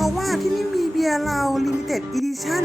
ราะว่าที่นี่มีเบียร์เรา Limited Edition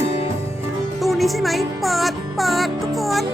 ตู้นี้ใช่ไหมเปิดเปิดทุกคน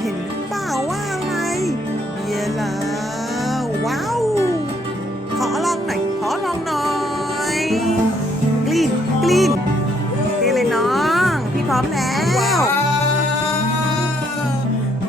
เห็นหรือเปล่าว่าอะไร เบียร์เราว้าวขอลองหน่อยขอลองหน่อยกลีนกลีนนี่เลยน้อง พี่พร้อมแล้ว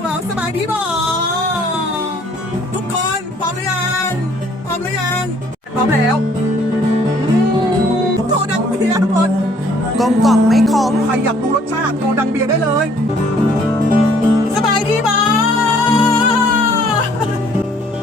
ว้าวสบายดีบอทุกคนพร้อมหรือยังพร้อมหรือยังพร้อมแล้ว เบียร์ทุกคนกลมกล่อมไม่ขมใครอยากดูรสชาติโคดังเบียร์ได้เลย สบายดีบอ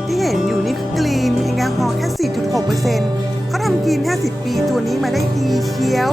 ที่เห็นอยู่นี่คือกรีนแอลกอฮอล์แค่ 4.6%เซ็นต์เขาทำกรีน50ปีตัวนี้มาได้ดีเชียว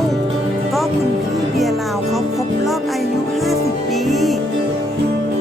ก็คุณพี่เบียร์ลาวเขาครบรอบอายุ 50 ปี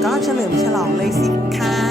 ก็เฉลิมฉลองเลยสิค่ะ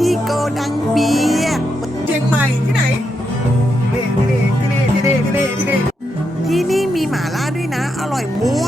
ที่โกดังเบียร์เชียงใหม่ที่ไหนที่นี่ที่นี่ที่นี่ที่นี่ที่นี่ที่นี่มีหมาล่าด้วยนะ อร่อยมั่ว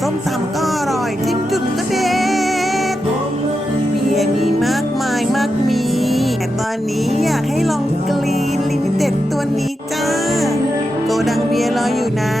ส้มตำก็อร่อยจิ้มจุ่มก็เด็ดเบียร์มีมากมายมากมี แต่ตอนนี้อยากให้ลองกรีนลิมิเต็ดตัวนี้จ้าโกดังเบียร์รออยู่นะ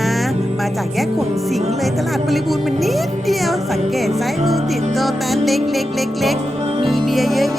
มาจากแยกขุนสิงเลยตลาดบริบูรณ์มันนิดเดียวสังเกตซ้ายมือติด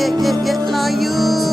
โตแตน